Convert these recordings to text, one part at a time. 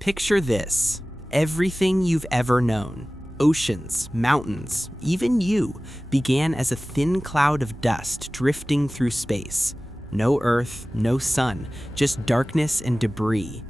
Picture this everything you've ever known oceans, mountains, even you began as a thin cloud of dust drifting through space. No Earth, no sun, just darkness and debris.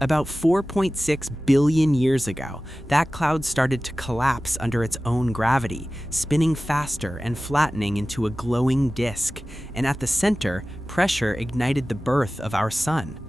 About 4.6 billion years ago, that cloud started to collapse under its own gravity, spinning faster and flattening into a glowing disk, and at the center, pressure ignited the birth of our sun.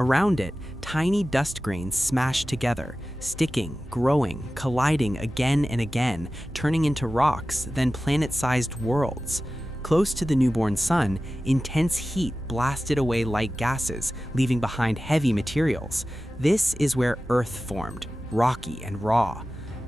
Around it, tiny dust grains smashed together, sticking, growing, colliding again and again, turning into rocks, then planet-sized worlds. Close to the newborn sun, intense heat blasted away light gases, leaving behind heavy materials. This is where Earth formed, rocky and raw.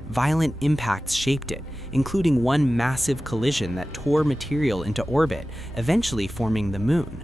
Violent impacts shaped it, including one massive collision that tore material into orbit, eventually forming the moon.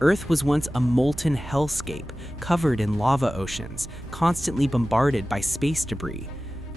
Earth was once a molten hellscape, covered in lava oceans, constantly bombarded by space debris.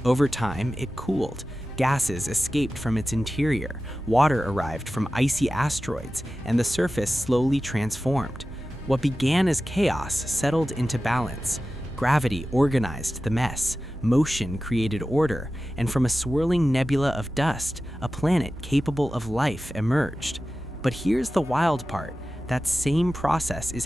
Over time, it cooled. Gases escaped from its interior, water arrived from icy asteroids, and the surface slowly transformed. What began as chaos settled into balance. Gravity organized the mess, motion created order, and from a swirling nebula of dust, a planet capable of life emerged. But here's the wild part that same process is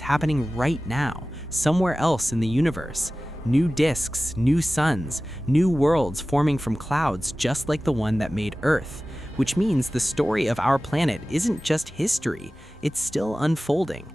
happening right now, somewhere else in the universe. New disks, new suns, new worlds forming from clouds just like the one that made Earth, which means the story of our planet isn't just history, it's still unfolding.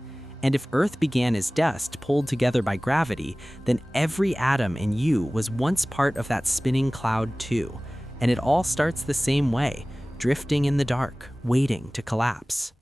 And if Earth began as dust pulled together by gravity, then every atom in you was once part of that spinning cloud too. And it all starts the same way, drifting in the dark, waiting to collapse.